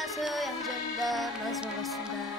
안녕하세요 양주입니다. 만나서 반갑습니다.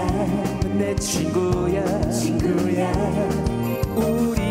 친구야. 내 친구야 친구야. 우리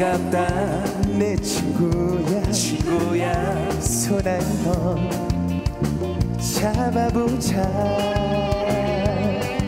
반갑다. 내 친구야. 친구야. 손한번 잡아보자.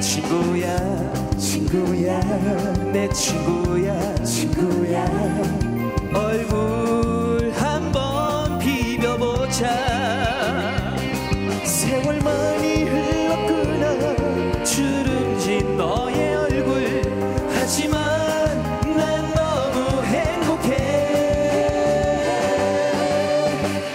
친구야. 친구야. 내 친구야. 친구야. 얼굴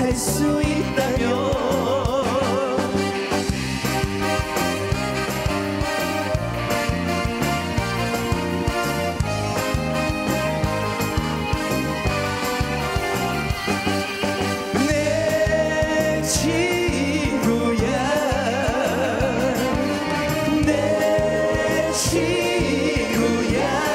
할 수 있다면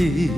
없이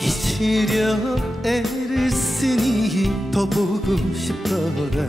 잊으려 애를 쓰니 더 보고 싶더라.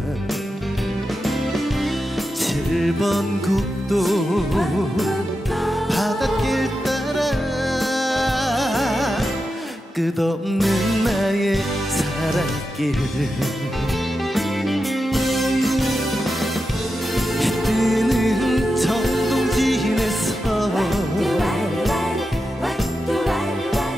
7번 국도 바닷길 따라 끝없는 나의 사랑길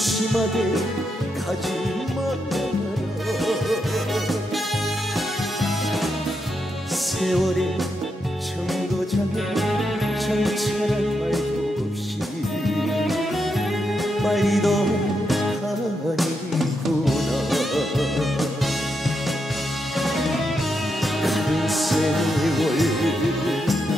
무심하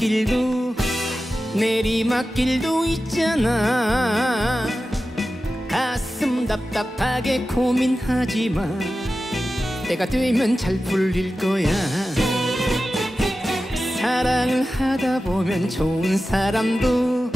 오르막길도 내리막길도 있잖아. 가슴 답답하게 고민하지마 때가 되면 잘 풀릴 거야. 사랑을 하다 보면 좋은 사람도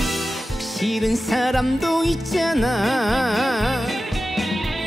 싫은 사람도 있잖아.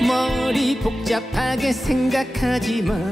머리 복잡하게 생각하지마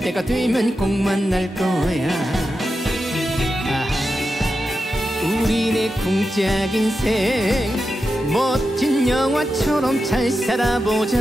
때가 되면 꼭 만날 거야 우리네 쿵짝 인생 멋진 영화처럼 잘 살아보자.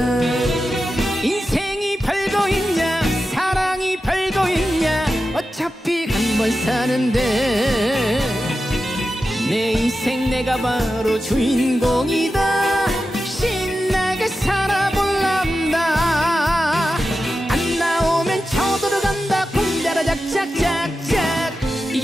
인생이 별거 있냐 사랑이 별거 있냐 어차피 한 번 사는데. 내 인생 내가 바로 주인공이다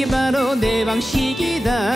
바로 내 방식이다.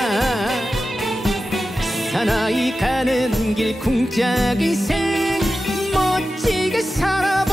사나이 가는 길 쿵짝 인생 멋지게 살아볼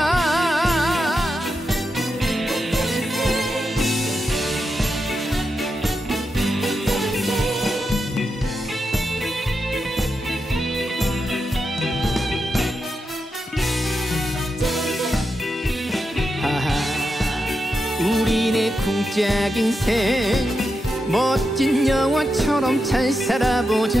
쿵짝 인생 멋진 영화처럼 잘 살아보자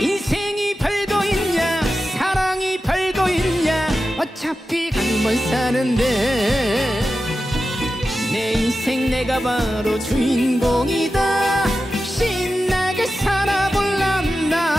인생이 별거 있냐 사랑이 별거 있냐 어차피 한 번 사는데 내 인생 내가 바로 주인공이다 신나게 살아볼란다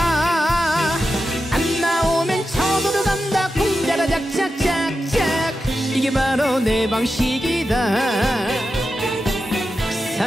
안 나오면 쳐들어간다 공자라 작작작작 이게 바로 내 방식이다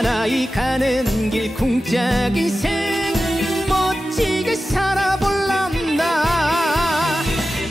사나이 가는 길 쿵짝 인생 멋지게 살아볼란다.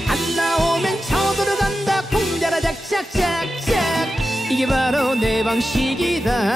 안 나오면 쳐들어간다. 공자라 작작작작. 이게 바로 내 방식이다.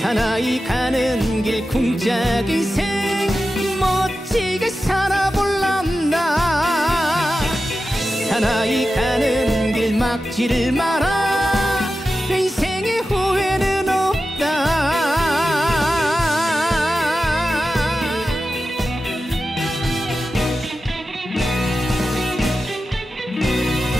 사나이 가는 길 쿵짝 인생 멋지게 살아볼란다. 사나이 가는 길 막지를 마라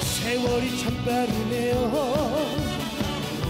세월이 참 빠르네요.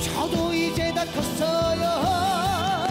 저도 이제 다 컸어요.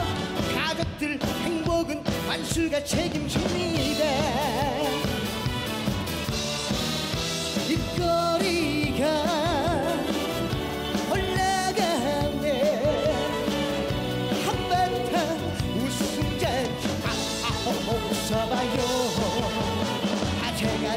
가족들 행복은 만수가 책임집니다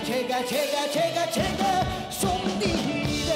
제가 제가 제가 제가 쏨디래.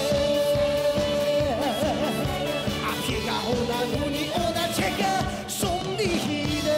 아 비가 오나 눈이 오나 제가 쏨디래.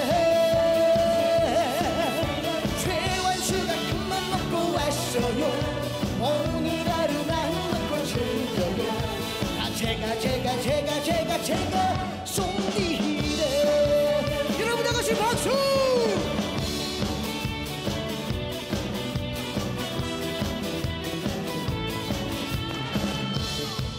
최완수가 큰맘 먹고 왔어요. 오늘 하루 맘 먹고 즐겨요. 아 제가 제가 제가 제가 제가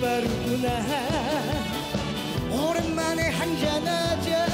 빠르구나. 오랜만에 한잔하자.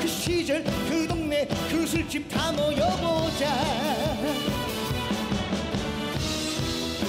그 시절 그 동네 그 술집 다 모여보자.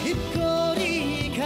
입거리가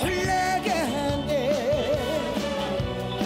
홀라가네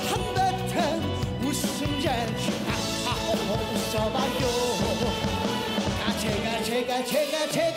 한바탕 웃음잔 아아 웃어봐요. 아 제가 제가 제가 제가.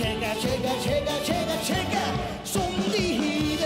제가 제가 제가 제가 제가 쏨디히네.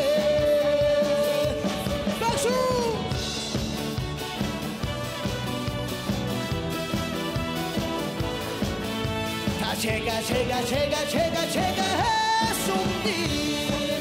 박수! 다 제가 제가 제가 제가 제가 쏨디.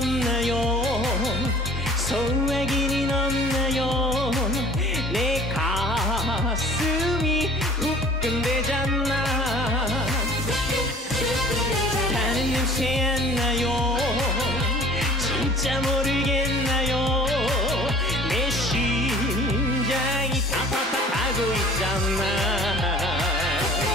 somnają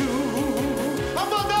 내 청춘 한번 더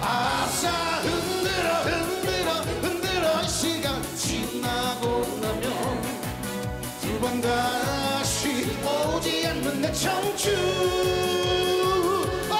아싸 흔들어 흔들어 흔들어 이 시간 지나고 나면 두 번 다시 오지 않는 내 청춘 오!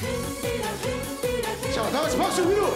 흔들어 흔들어 자, 다 같이 박수 위로!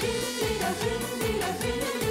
흔들어 흔들어 흔들어 흔들어!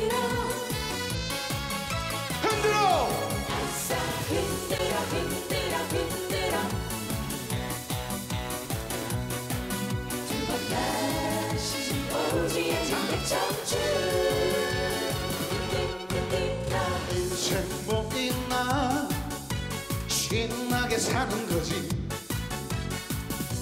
신나게 사는 거지.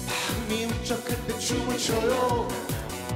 마음이 울적할 때 춤을 춰요.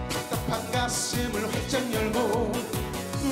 답답한 가슴을 활짝 열고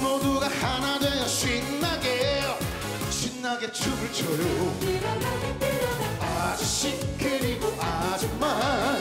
모두가 하나 되어 신나게 신나게 춤을 춰요. 아저씨 그리고 아줌마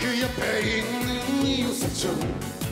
그 옆에 있는 이웃사촌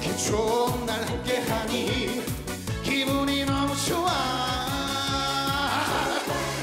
이렇게 좋은 날 함께하니 기분이 너무 좋아.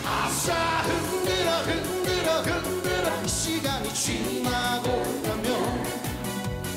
아싸 흔들어 흔들어 흔들어. 이 시간이 지나고 나면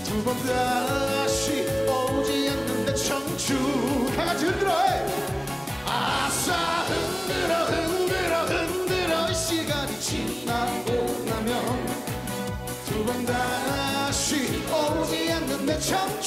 두번 다시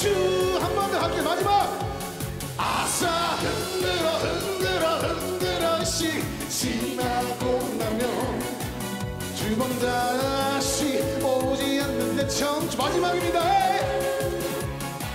내 청춘 한번더 함께 마지막! 아싸! 흔들어 흔들어 흔들어 이시 지나고 나면 두 번 다시 오지 않는 내 청춘 마지막입니다.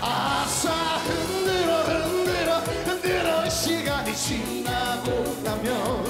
아싸! 흔들어 흔들어 흔들어 이 시간이 지나고 나면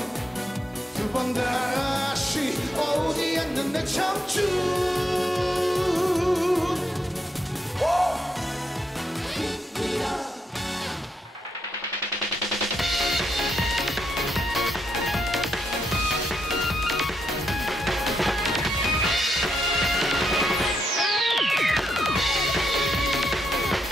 두 번 다시 오지 않는 내 청춘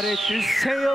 말해주세요.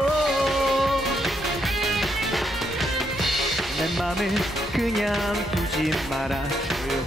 내 맘을 그냥 두지 말아줘요.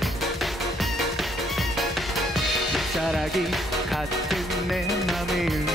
잎사라기 같은 내 맘을.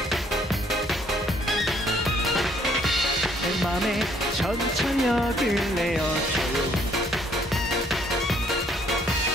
내 맘에 전철역을 내어줘요.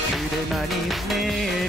그대만이 내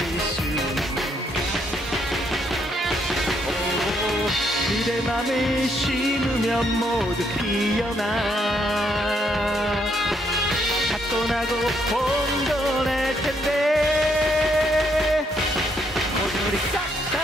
그대 맘에 심으면 모두 피어나. 다 떠나고 봉돌할 텐데. 모조리 싹다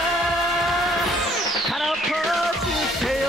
갈아엎어주세요.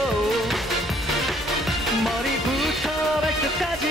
머리부터 발끝까지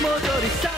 모조리 싹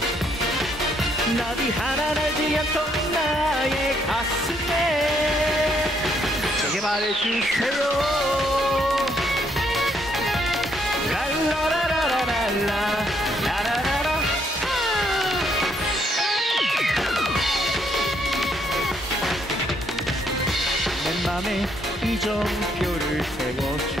이정표를 세워줘.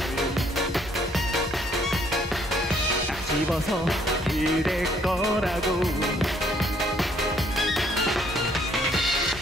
딱 집어서 그대 거라고.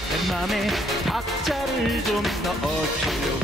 내 맘에 박자를 좀 넣어줘요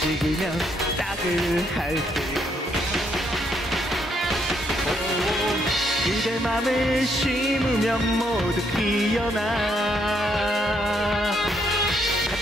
찍으면 딱을 할게요. 오, 그대 맘을 심으면 모두 피어나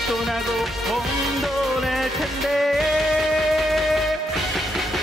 밭도 나고 봄도 낼 텐데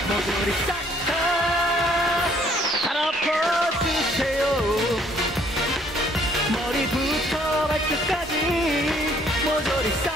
모조리 싹다 갈아퍼주세요. 머리부터 발끝까지 모조리 싹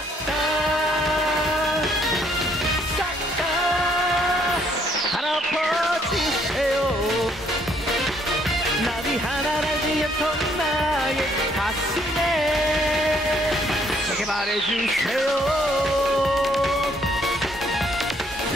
해주세요.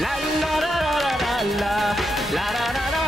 랄라라라라라. 라라라라.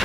하!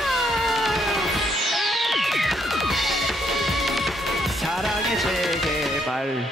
사랑의 재개발.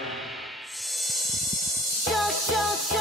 쇼쇼쇼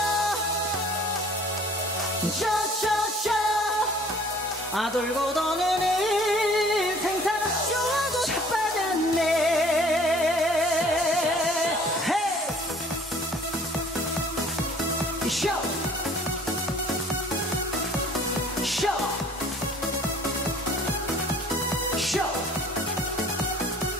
쇼쇼쇼 아 돌고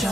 쇼!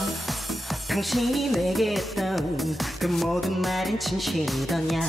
당신이 내게 했던 그 모든 말은 진실이더냐?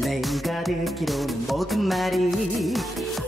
내가 듣기로는 모든 말이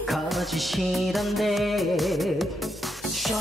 거짓이던데. 쇼!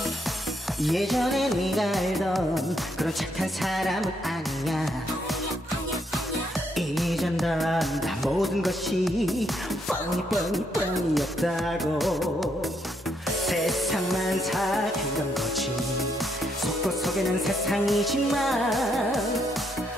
예전에 네가 알던 그런 착한 사람은 아니야. 이젠 다 모든 것이 뻔히 뻔히 뻔이었다고. 세상만 사귀던 거지 속고 속에는 세상이지만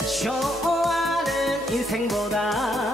쇼하는 인생보다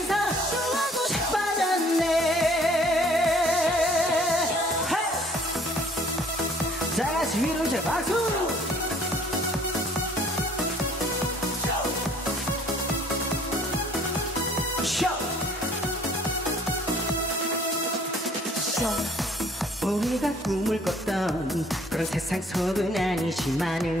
세상 속은 아니지만은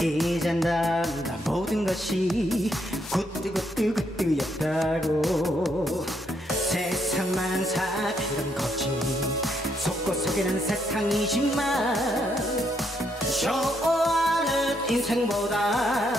이젠 다 모든 것이 굿뜨굿뜨굿뜨였다고. 세상만 사귀던 거지. 속고 속에는 세상이지만 쇼하는 인생보단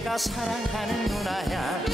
내가 사랑하는 누나야.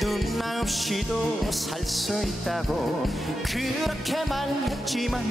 누나 없이도 살 수 있다고 그렇게 말했지만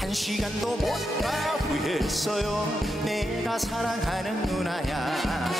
한 시간도 못 가고 했어요. 내가 사랑하는 누나야.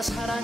pasará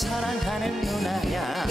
사랑하는 누나야.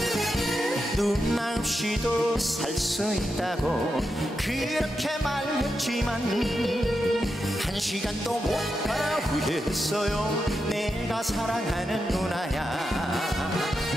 누나 없이도 살 수 있다고 그렇게 말했지만 한 시간도 못 가후했어요? 내가 사랑하는 누나야.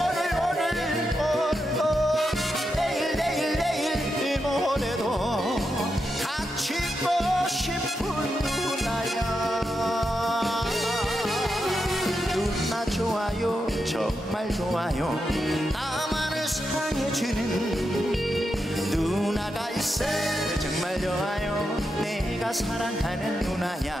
사랑하는 누나야.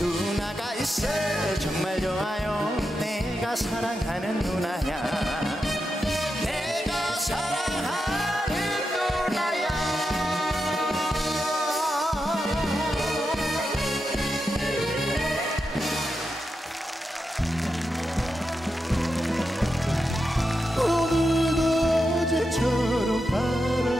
누나가 있어. 정말 좋아요. 내가 사랑하는 누나야.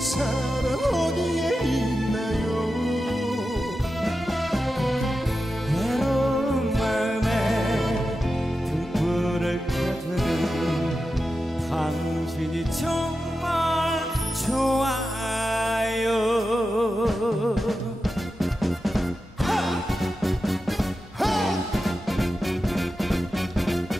사랑 어디에 있나요? 외로운 마음에 등불을 켜두는 당신이 정말 좋아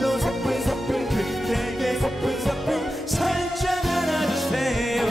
또 사뿐사뿐 그대게 사뿐사뿐 살짝 안아주세요.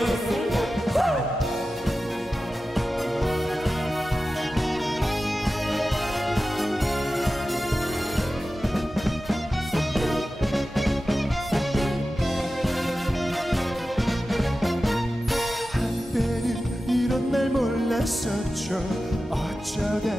한때는 이런 날 몰랐었죠. 어쩌다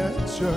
알려줘.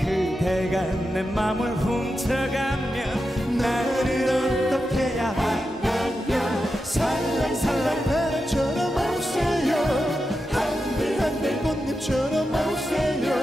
그대가 내 맘을 훔쳐가면 나를 어떻게 해야 하나요 살랑살랑 바람처럼 오세요. 한들한들 꽃잎처럼 오세요.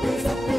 Please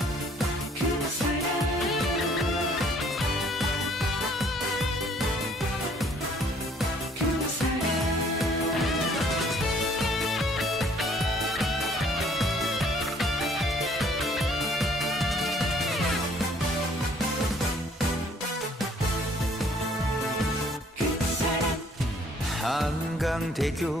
한강대교.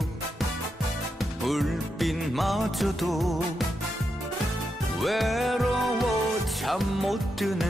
불빛마저도 외로워 잠 못 드는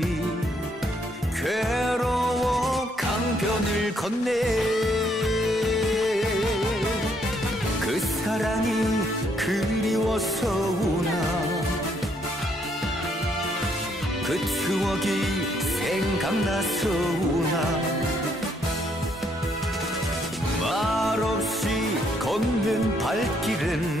걷는 발길은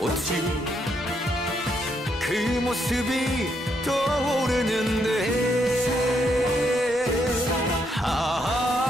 오직 그 모습이 떠오르는데. 아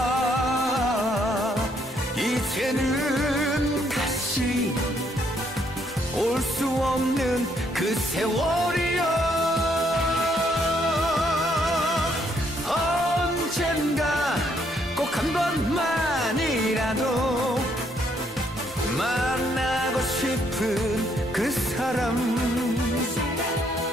이제는 다시 올 수 없는 그 세월.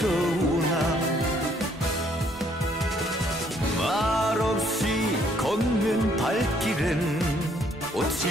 서운함 말없이 걷는 발길은 오직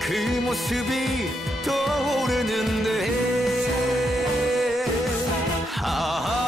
그 모습이 떠오르는데. 하하.